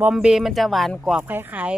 บอมเบย์มันจะหวานกรอบคล้าย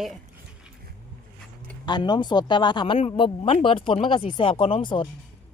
ๆอันนมสดแต่ว่าถ้ามันบ่มันเบิดฝนมันก็สีแสบกว่านมสด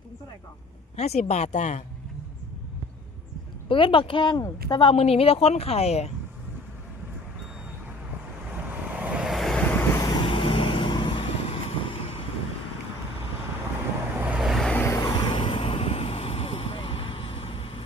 ถุงเท่าไหร่ก่อนห้าสิบบาทจ้ะปื้ดบักแข้งแต่ว่ามือนี้มีแต่คนไข่อะ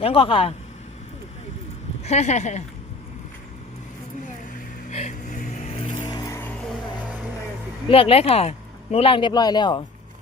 ยังก่อค่ะ เลือกเลยค่ะ หนูล้างเรียบร้อยแล้ว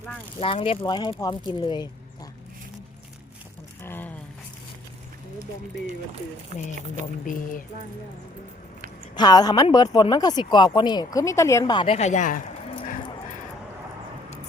ล่างล้างเรียบร้อยให้พร้อมกินเลยจ้ะขอบคุณค่ะหรือบอมเบย์มาเจอแมนบอมบีล่างเนี่ยถ้าถ้ามันเบิดฝนมันก็สิกรอบกว่านี่คือมีแตะเหรียญบาทได้อค่ะยา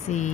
สี่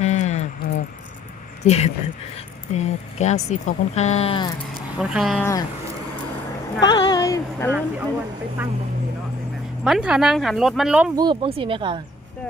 ห้าหกเจ็ดแปดเก้าสิบขอบคุณค่ะขอบคุณค่ะ ไปนาลาที่เอาวันไปตั้งตรงนี้เนาะเห็นไห มมันฐานางหันรถมันล้มวืบบางสิไหมค่ะ แต่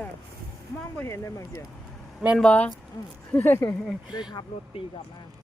มองไปเห็นเลยบางทีแมนบอ ได้ขับรถตีกลับมา